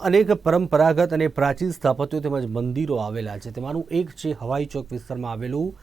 અનેક પરંપરાગત અને પ્રાચીન સ્થાપત્યો તેમજ મંદિરો આવેલા છે. તેમાંનું એક છે હવાઈ ચોક વિસ્તારમાં આવેલું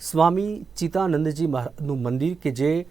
સ્વામી ચિતાનંદજી મહારાજનું મંદિર કે જે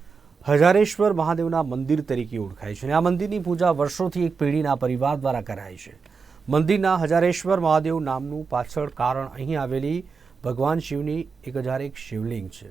હજારેશ્વર મહાદેવના મંદિર તરીકે ઓળખાય છે અને આ મંદિરની પૂજા વર્ષોથી એક પેઢીના પરિવાર દ્વારા કરાય છે. મંદિરના હજારેશ્વર મહાદેવ નામનું પાછળ કારણ અહીં આવેલી ભગવાન શિવની એક હજાર એક શિવલિંગ છે.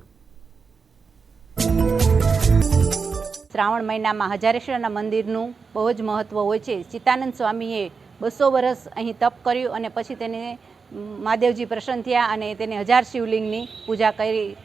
શ્રાવણ મહિનામાં હજારેશ્વરના મંદિરનું બહુ જ મહત્ત્વ હોય છે. ચિત્તાનંદ સ્વામીએ બસો વર્ષ અહીં તપ કર્યું અને પછી તેને મહાદેવજી પ્રસન્ન થયા અને તેને હજાર શિવલિંગની પૂજા કરી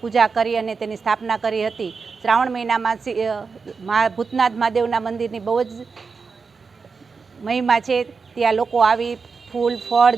પૂજા કરી અને તેની સ્થાપના કરી હતી. શ્રાવણ મહિનામાં અ, ભૂતનાથ મહાદેવના મંદિરની બહુ જ મહિમા છે. ત્યાં લોકો આવી ફૂલ ફળ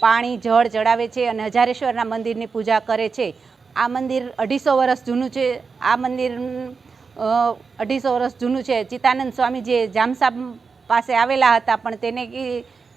પાણી જળ ચડાવે છે અને હજારેશ્વરના મંદિરની પૂજા કરે છે. આ મંદિર અઢીસો વર્ષ જૂનું છે. આ મંદિર અઢીસો વર્ષ જૂનું છે. ચિત્તાનંદ સ્વામી જે જામસાબ પાસે આવેલા હતા, પણ તેને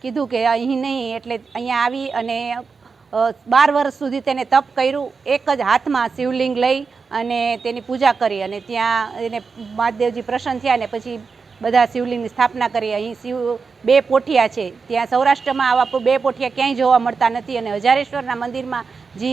કીધું કે અહીં નહીં, એટલે અહીંયા આવી અને બાર વર્ષ સુધી તેને તપ કર્યું, એક જ હાથમાં શિવલિંગ લઈ અને તેની પૂજા કરી અને ત્યાં એને મહાદેવજી પ્રસન્ન થયા અને પછી બધા શિવલિંગની સ્થાપના કરી. અહીં શિવ બે પોઠિયા છે. ત્યાં સૌરાષ્ટ્રમાં આવા બે પોઠિયા ક્યાંય જોવા મળતા નથી અને હજારેશ્વરના મંદિરમાં જે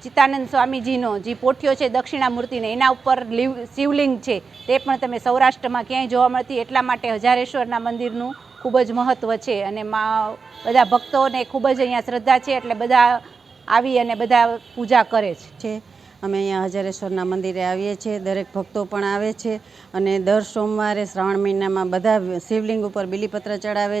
ચિત્તાનંદ સ્વામીજીનો જે પોઠિયો છે, દક્ષિણામૂર્તિને, એના ઉપર લીવ- શિવલિંગ છે, તે પણ તમે સૌરાષ્ટ્રમાં ક્યાંય જોવા મળતી, એટલા માટે હજારેશ્વરના મંદિરનું ખૂબ જ મહત્ત્વ છે અને મા, બધા ભક્તોને ખૂબ જ અહીંયા શ્રદ્ધા છે, એટલે બધા આવી અને બધા પૂજા કરે છે. અમે અહીંયા હજારેશ્વરના મંદિરે આવીએ છીએ, દરેક ભક્તો પણ આવે છે અને દર સોમવારે શ્રાવણ મહિનામાં બધા શિવલિંગ ઉપર બિલીપત્ર ચડાવે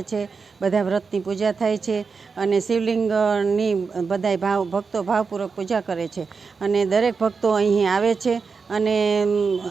છે, બધા વ્રતની પૂજા થાય છે અને શિવલિંગની બધાય ભાવ, ભક્તો ભાવપૂર્વક પૂજા કરે છે અને દરેક ભક્તો અહીં આવે છે અને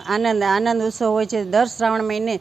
આનંદ આનંદ ઉત્સવ હોય છે. દર શ્રાવણ મહિને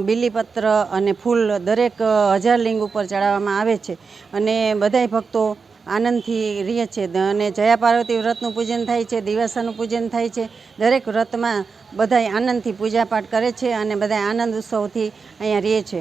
બિલીપત્ર અને ફૂલ દરેક હજાર લિંગ ઉપર ચડાવવામાં આવે છે અને બધાય ભક્તો આનંદથી રહે છે. અને જયા પાર્વતી વ્રતનું પૂજન થાય છે, દિવાસાનું પૂજન થાય છે. દરેક વ્રતમાં બધાય આનંદથી પૂજાપાઠ કરે છે અને બધા આનંદ ઉત્સવથી અહીંયા રહે છે.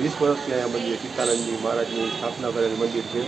વીસ વર્ષથી અહીંયા મંદિર સીતાનંદજી મહારાજની સ્થાપના કરેલ મંદિર છે.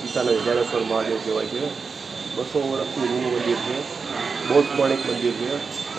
સીતાનંદ જ્ઞાનેશ્વર મહાદેવ કહેવાય છે. બસો વર્ષથી જૂનું મંદિર છે. બહુ જ પૌરાણિક મંદિર છે.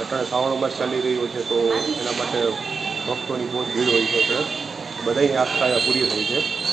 અત્યારે શ્રાવણ માસ ચાલી રહ્યો છે તો એના માટે ભક્તોની બહુ ભીડ હોય છે. બધાની આસ્થા પૂરી થઈ છે.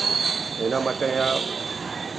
એના માટે અહીંયા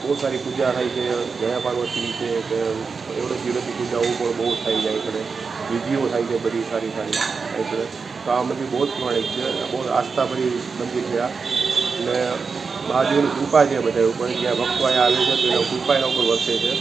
બહુ સારી પૂજા થાય છે, જયા પાર્વતી છે, કે એવડે જીવતી પૂજાઓ પણ બહુ થઈ જાય છે વિધિઓ થાય છે બધી સારી સારી એટલે તો આ મંદિર બહુ જ પૌરાણિક છે બહુ આસ્થાભરી મંદિર છે આ. અને મહાદેવની કૃપા છે બધા ઉપર, જ્યાં ભક્તો અહીંયા આવે છે તો એના કૃપા એના ઉપર વરસે છે.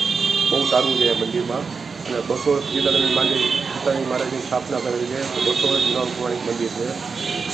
બહુ સારું છે મંદિરમાં. અને બસો સીતાનંદ માંડી પિતાની મહારાજની સ્થાપના કરેલી છે. બસો વર્ષ જૂનું પૌરાણિક મંદિર છે.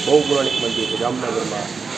બહુ પૌરાણિક મંદિર છે જામનગરમાં.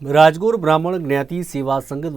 રાજગોર બ્રાહ્મણ જ્ઞાતિ સેવા સંઘ